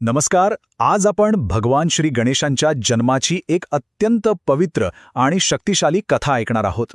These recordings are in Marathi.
नमस्कार आज आपण भगवान श्री गणेशांच्या जन्माची एक अत्यंत पवित्र आणि शक्तिशाली कथा ऐकणार आहोत.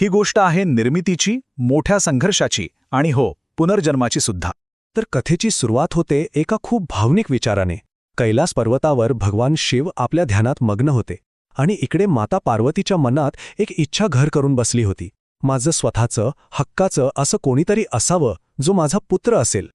ही गोष्ट आहे निर्मितीची मोठ्या संघर्षाची आणि हो पुनर्जन्माची सुद्धा. तर कथेची सुरुवात होते एका खूप भावनिक विचाराने. कैलास पर्वतावर भगवान शिव आपल्या ध्यानात मग्न होते आणि इकडे माता पार्वतीच्या मनात एक इच्छा घर करून बसली होती. माझं स्वतःचं हक्काचं असं कोणीतरी असावं जो माझा पुत्र असेल.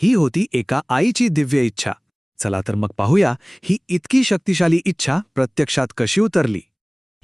ही होती एका आईची दिव्य इच्छा. चला तर मग पाहूया ही इतकी शक्तिशाली इच्छा प्रत्यक्षात कशी उतरली?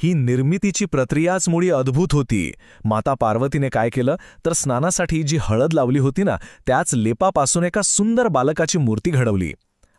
ही निर्मितीची प्रक्रियाच मुळी अद्भुत होती. माता पार्वतीने काय केलं? तर स्नानासाठी जी हळद लावली होती ना त्याच लेपापासून एका सुंदर बालकाची मूर्ती घडवली.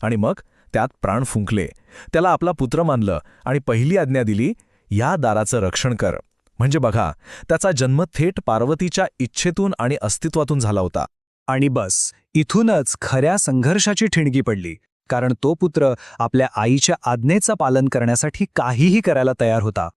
आणि मग त्यात प्राण फुंकले. त्याला आपला पुत्र मानलं आणि पहिली आज्ञा दिली या दाराचं रक्षण कर. म्हणजे बघा त्याचा जन्म थेट पार्वतीच्या इच्छेतून आणि अस्तित्वातून झाला होता. आणि बस इथूनच खऱ्या संघर्षाची ठिणगी पडली. कारण तो पुत्र आपल्या आईच्या आज्ञेचं पालन करण्यासाठी काहीही करायला तयार होता.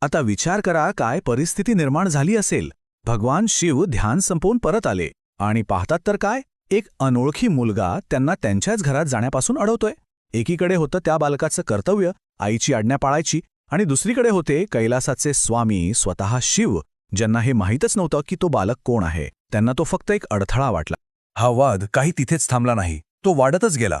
आता विचार करा काय परिस्थिती निर्माण झाली असेल. भगवान शिव ध्यान संपवून परत आले. आणि पाहतात तर काय? एक अनोळखी मुलगा त्यांना त्यांच्याच घरात जाण्यापासून अडवतोय. एकीकडे होतं त्या बालकाचं कर्तव्य आईची आज्ञा पाळायची आणि दुसरीकडे होते कैलासाचे स्वामी स्वतः शिव ज्यांना हे माहीतच नव्हतं की तो बालक कोण आहे. त्यांना तो फक्त एक अडथळा वाटला. हा वाद काही तिथेच थांबला नाही. तो वाढतच गेला.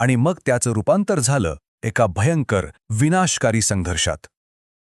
आणि मग त्याचं रूपांतर झालं एका भयंकर विनाशकारी संघर्षात.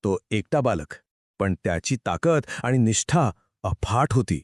तो एकटा बालक पण त्याची ताकद आणि निष्ठा अफाट होती.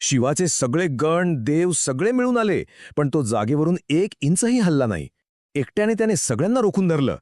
शिवाचे सगळे गण देव सगळे मिळून आले पण तो जागेवरून एक इंचही हल्ला नाही. एकट्याने त्याने सगळ्यांना रोखून धरलं.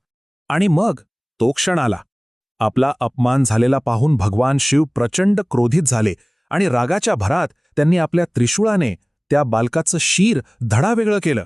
आणि मग तो क्षण आला. आपला अपमान झालेला पाहून भगवान शिव प्रचंड क्रोधित झाले आणि रागाच्या भरात त्यांनी आपल्या त्रिशूळाने त्या बालकाचं शीर धडावेगळं केलं.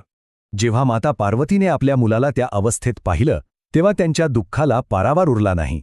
जेव्हा माता पार्वतीने आपल्या मुलाला त्या अवस्थेत पाहिलं तेव्हा त्यांच्या दुःखाला पारावार उरला नाही.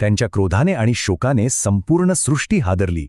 त्यांच्या क्रोधाने आणि शोकाने संपूर्ण सृष्टी हादरली.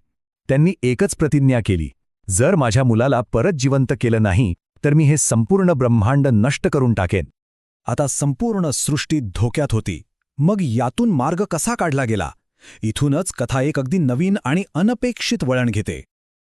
त्यांनी एकच प्रतिज्ञा केली जर माझ्या मुलाला परत जिवंत केलं नाही तर मी हे संपूर्ण ब्रह्मांड नष्ट करून टाकेन. आता संपूर्ण सृष्टी धोक्यात होती. मग यातून मार्ग कसा काढला गेला? इथूनच कथा एक अगदी नवीन आणि अनपेक्षित वळण घेते.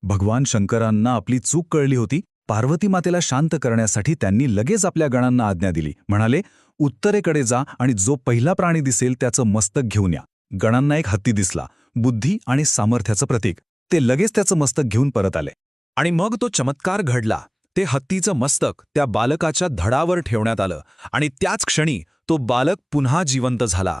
भगवान शंकरांना आपली चूक कळली होती? पार्वती मातेला शांत करण्यासाठी त्यांनी लगेच आपल्या गणांना आज्ञा दिली. म्हणाले उत्तरेकडे जा आणि जो पहिला प्राणी दिसेल त्याचं मस्तक घेऊन या. गणांना एक हत्ती दिसला. बुद्धी आणि सामर्थ्याचं प्रतीक. ते लगेच त्याचं मस्तक घेऊन परत आले. आणि मग तो चमत्कार घडला. ते हत्तीचं मस्तक त्या बालकाच्या धडावर ठेवण्यात आलं. आणि त्याच क्षणी तो बालक पुन्हा जिवंत झाला.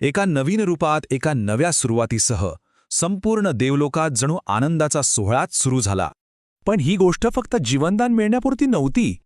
एका नवीन रूपात एका नव्या सुरुवातीसह संपूर्ण देवलोकात जणू आनंदाचा सोहळाच सुरू झाला. पण ही गोष्ट फक्त जीवनदान मिळण्यापुरती नव्हती.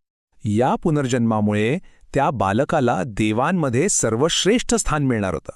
या पुनर्जन्मामुळे त्या बालकाला देवांमध्ये सर्वश्रेष्ठ स्थान मिळणार होतं.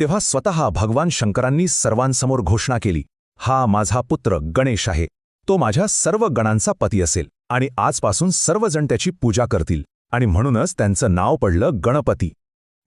तेव्हा स्वतः भगवान शंकरांनी सर्वांसमोर घोषणा केली हा माझा पुत्र गणेश आहे. तो माझ्या सर्व गणांचा पती असेल आणि आजपासून सर्वजण त्याची पूजा करतील आणि म्हणूनच त्यांचं नाव पडलं गणपती.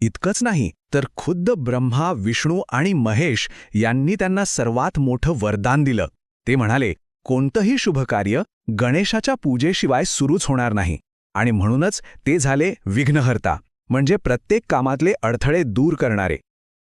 इतकंच नाही तर खुद्द ब्रह्मा विष्णू आणि महेश यांनी त्यांना सर्वात मोठं वरदान दिलं. ते म्हणाले कोणतंही शुभकार्य गणेशाच्या पूजेशिवाय सुरूच होणार नाही. आणि म्हणूनच ते झाले विघ्नहर्ता म्हणजे प्रत्येक कामातले अडथळे दूर करणारे.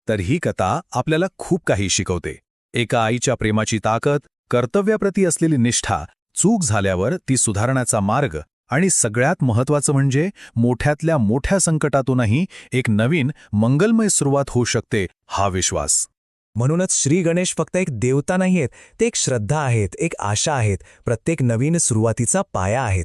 तर ही कथा आपल्याला खूप काही शिकवते. एका आईच्या प्रेमाची ताकद कर्तव्याप्रती असलेली निष्ठा चूक झाल्यावर ती सुधारण्याचा मार्ग आणि सगळ्यात महत्त्वाचं म्हणजे मोठ्यातल्या मोठ्या संकटातूनही एक नवीन मंगलमय सुरुवात होऊ शकते हा विश्वास. म्हणूनच श्री गणेश फक्त एक देवता नाहीयेत ते एक श्रद्धा आहेत एक आशा आहेत प्रत्येक नवीन सुरुवातीचा पाया आहेत.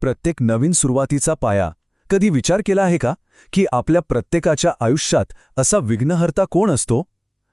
प्रत्येक नवीन सुरुवातीचा पाया? कधी विचार केला आहे का की आपल्या प्रत्येकाच्या आयुष्यात असा विघ्नहर्ता कोण असतो?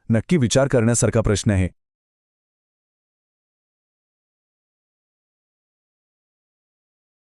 नक्की विचार करण्यासारखा प्रश्न आहे.